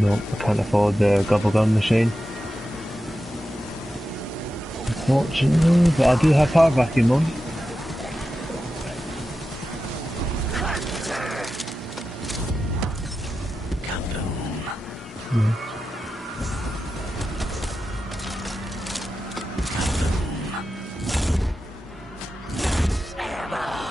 Nope, I can't afford the GobbleGum machine. Unfortunately, but I do have power vacuum on.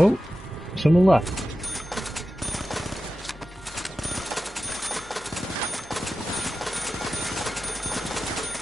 Oh, someone left.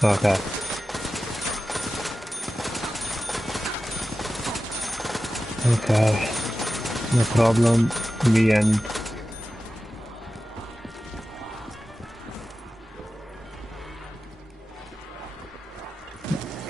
Okay. Okay. No problem. The end.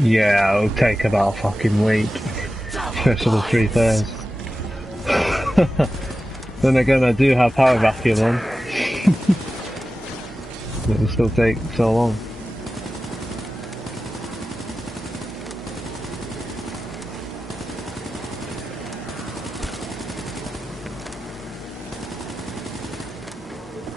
Yeah, it'll take about a fucking week. Especially three pairs. then again, I do have power vacuum on. It'll still take so long.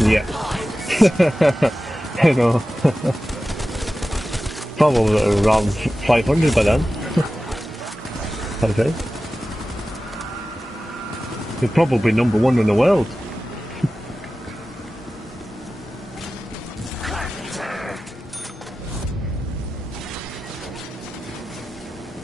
Yeah. I know. Probably around 500 by then. Think. You're probably number one in the world.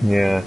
yeah.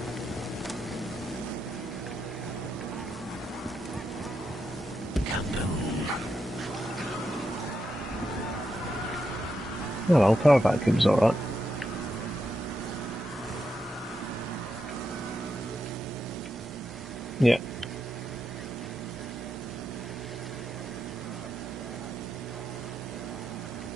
Power vacuum's alright. Yeah.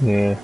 Yeah.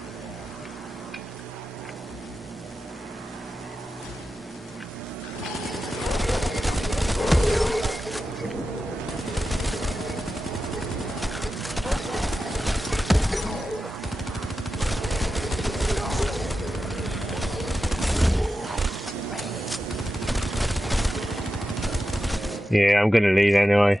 I'm gonna leave anyway.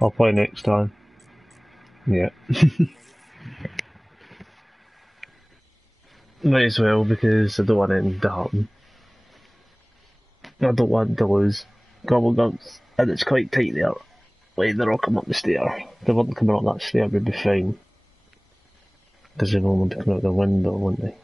I'll play next time. Yeah. Might as well because I don't want it to happen. I don't want to lose GobbleGums, and it's quite tight there. Like they're all coming up the stair. If they weren't coming up that stair, we'd be fine. Because they'd only be coming out the window, wouldn't they?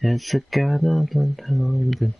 It's a gun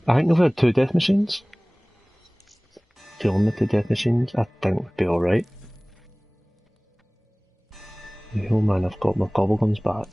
I think we've had two death machines. Two the death machines, I think would be alright. Oh man, I've got my GobbleGums back.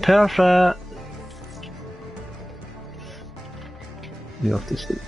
Perfect! You have to sleep.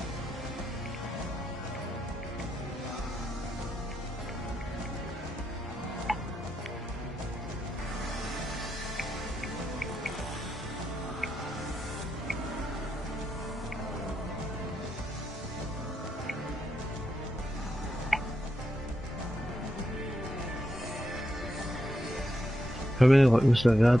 How many luck I had?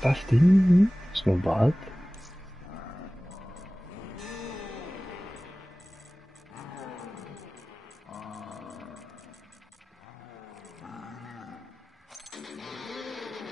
15? It's not bad.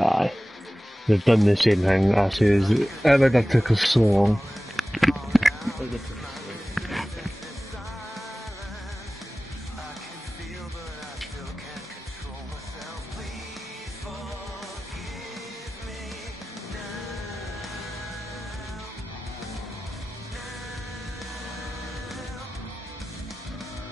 Aye. they've done the same thing. I says, it would have took us so long.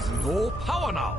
is no power now.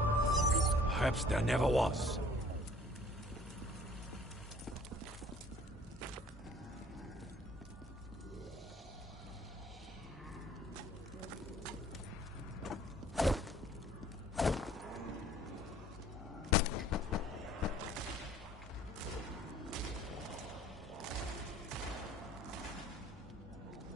Perhaps there never was.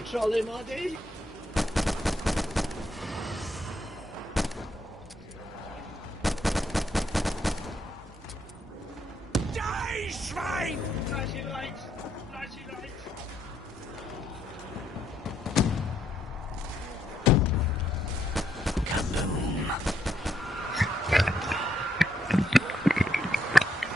trolley, my dear.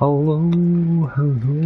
hello, hello.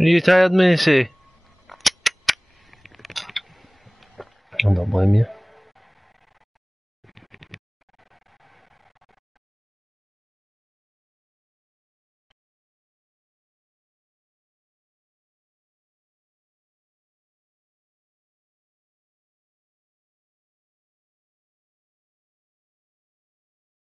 Are You tired, Macy?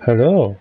Hello.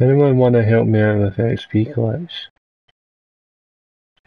Anyone want to help me out with XP collects?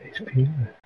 XP collects.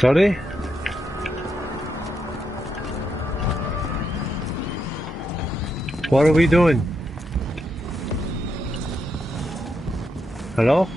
Sorry? What are we doing? Hello?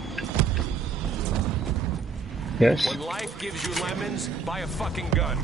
Yes? When life gives you lemons, buy a fucking gun.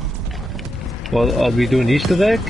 Well, are we doing Easter egg?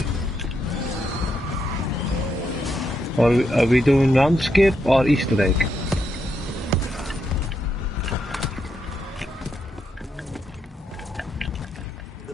Or are we doing skip or Easter egg?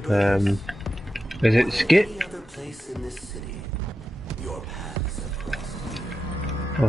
Um, is it skip?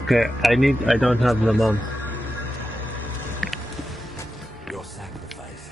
Okay, I need, I don't have the on. Your sacrifice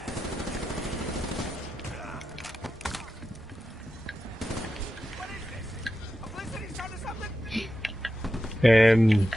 Um,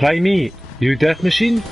try me. You death machine?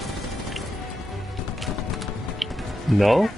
No?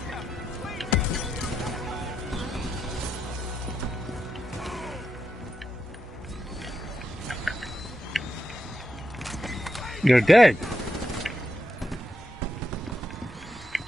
You're dead.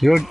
You're Hey,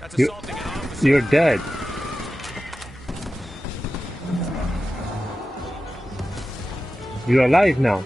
that's You- assaulting an officer. you're dead. You're alive now.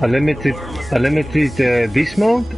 A limited, a limited uh, beast mode?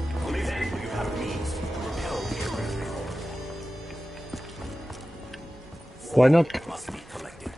Why not? Must be collected.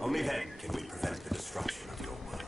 Only then can we prevent the destruction of your world.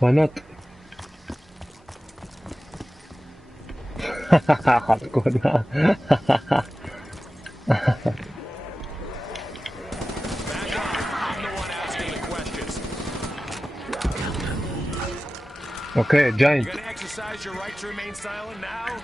Why not? Hardcore na. Back off. I'm the one asking the okay, giant. You gonna exercise your right to remain silent now?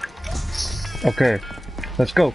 Okay, let's go.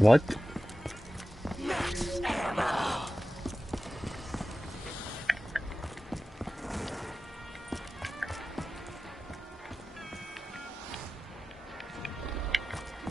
What?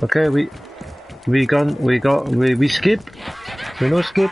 Okay, we we gone we got we we skip. We no skip.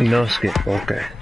No skip. Okay.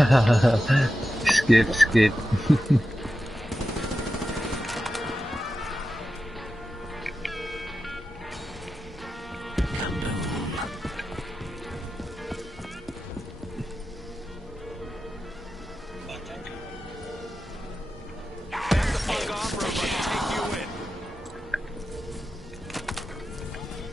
skip, skip.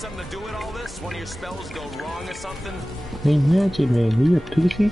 something to do with all this? One of your spells go wrong or something? Magic Man, You're a pussy?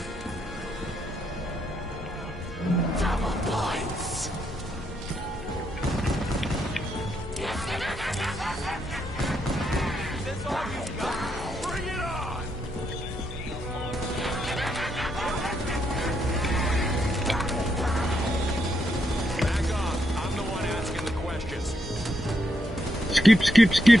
Skip, skip.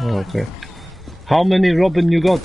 Oh, okay. How many Robin you got?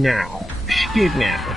Now. Skip now.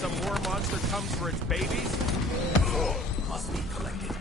Some war monster comes for its babies? All must be collected.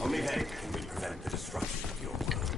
Only then can we prevent the destruction of your world.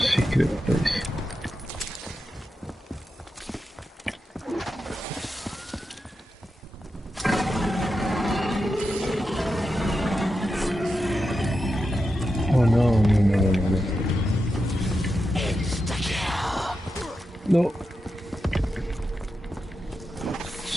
Secret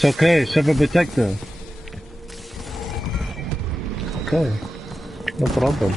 Okay, server protector. Okay. No problem.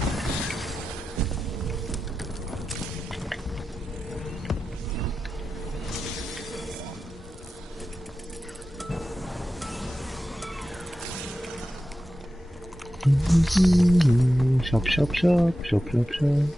Shop, shop, shop, shop, shop, shop.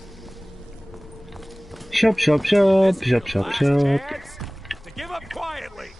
Shop, shop, shop, shop, shop, shop. Chance to give up quietly.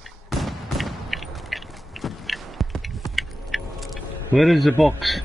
Where is the box?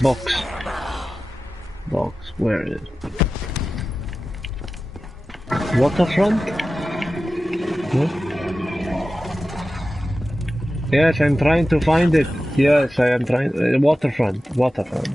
Box. Box, where is it? Waterfront? Huh? Yes, I'm trying to find it. Yes, I am trying. Uh, waterfront, waterfront.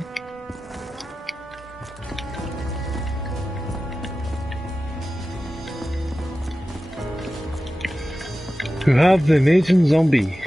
To have the amazing zombie.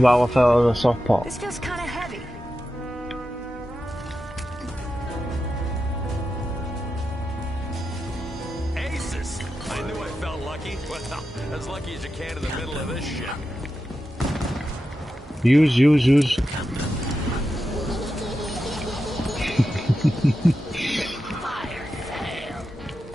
Chihuahua fell in a soft pot. This feels kind of heavy. Aces! I knew I felt lucky. Well, as lucky as you can in the middle of this shit. Use, use, use.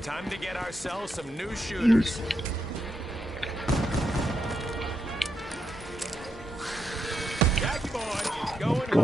Time to get ourselves some new shooters.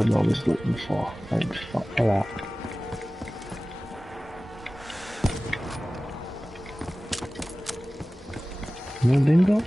Boy, going God, I was looking for. Thanks, fuck for that. No bingo?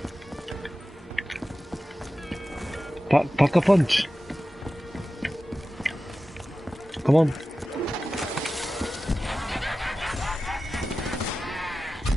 Pack, pack a punch. Come on.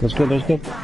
Let's go, let's go.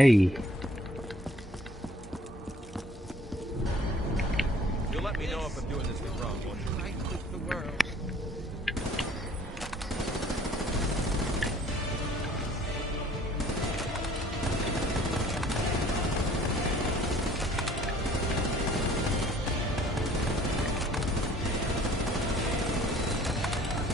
hey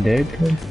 Undead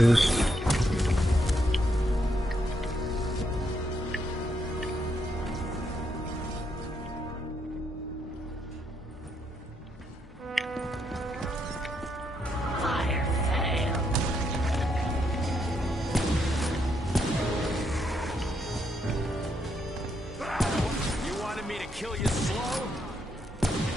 Yes.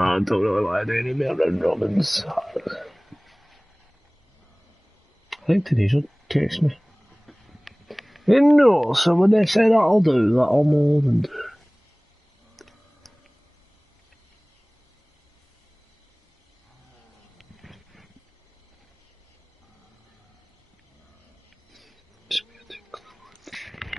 I don't really like doing any more round robins. I think Denise will text me. You know, so when they say that I'll do that, I'll more than do.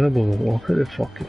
At the fucking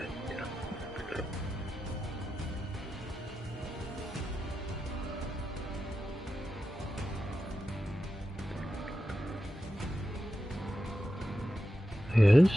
Yes.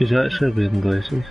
Is that Serbian glasses?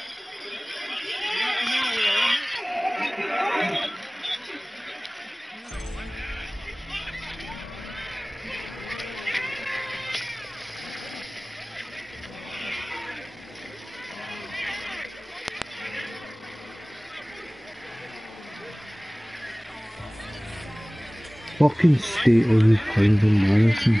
Fucking state of these planes embarrassing.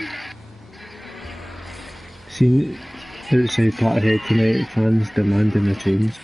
Seen outside Parkhead tonight, fans demanding a change.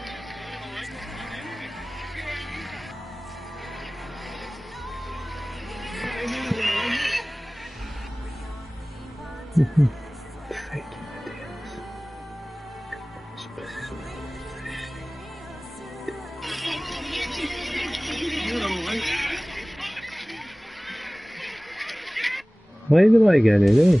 Why do I get it, eh?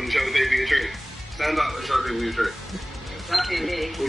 To show the baby your tree? Stand up and show people your tree. Well,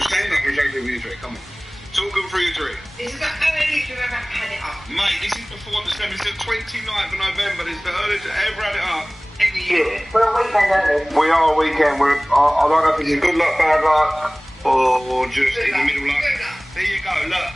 stand up and show people your tree. Come on. Talk them your tree. This is the earliest you've ever had it up. Mate, this is before December. This is the 29th of November. This is the earliest I ever had it up any year. We're a weekend early. We are a weekend. We're, I, I don't know if it's good luck, bad luck, or just in the middle luck. There you go, look.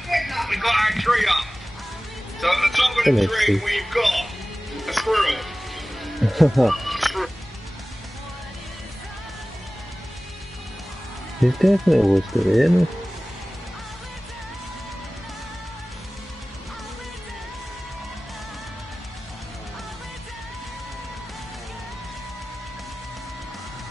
We got our tree up. So at the top of the Hello, tree, we've He's definitely was the way,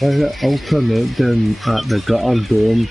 isn't he? There's an ultra meltdown at the gutter dome.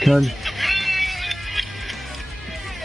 Can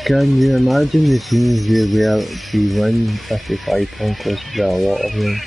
can you imagine the scenes where are, we win 55 pound because there are a lot of them?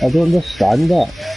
I don't understand that.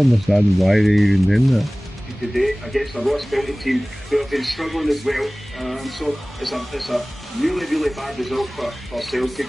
Understand why they even did that. today against a Ross County team who have been struggling as well. Um, so it's a, it's a really, really bad result for, for Celtic.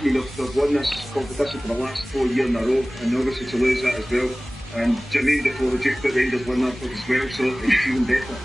You know, they've won this competition for the last four years in a row, and obviously to lose that as well. And Jermain Defoe, the Duke that Rangers won that as well, so it's even better.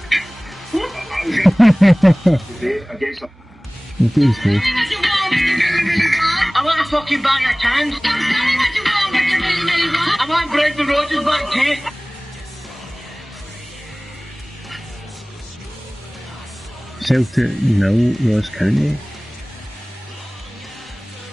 today against a Look at his face. I want a fucking bag of cans. I want Brendan Rodgers back too. Celtic nil, Ross County.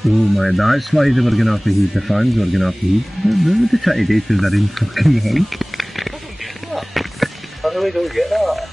Oh my, that's why they were going to have to heed, the fans were going to have to heed. What would they try to do to their own fucking rink? I really don't get that.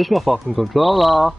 Where's my fucking controller?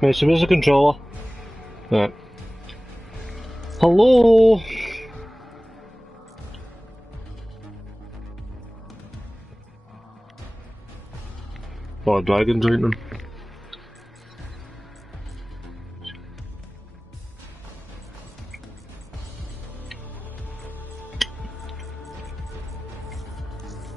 Wait, so where's the controller? Right. Hello? Oh, dragons ain't them.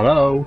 Hello?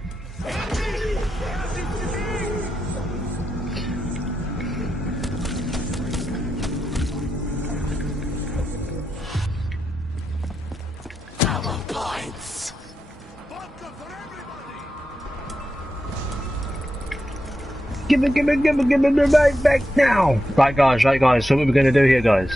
Give it, give it, give it, give it right back now! Right guys, right guys, so what we're gonna do here guys?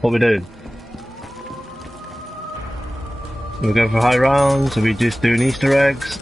What we doing? We go for high rounds, are we just doing Easter eggs?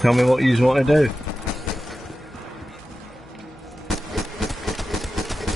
Tell me what you want to do.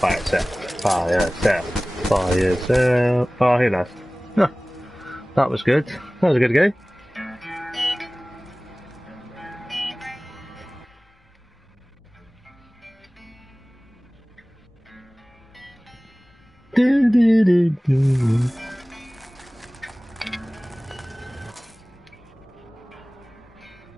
Fire set, fire set, fire set. Oh, here left. Huh. That was good. That was a good game.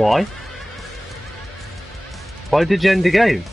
Why? Why did you end the game?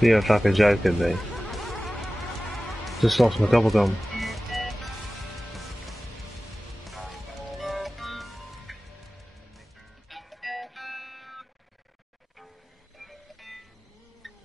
You're fucking joking me. Just lost my GobbleGum.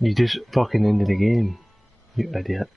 You just fucking ended the game. You idiot.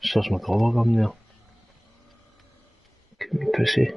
Just lost my GobbleGum pussy.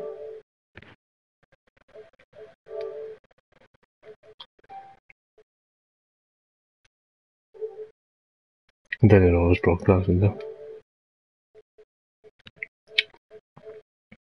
Didn't know I was broadcasting though.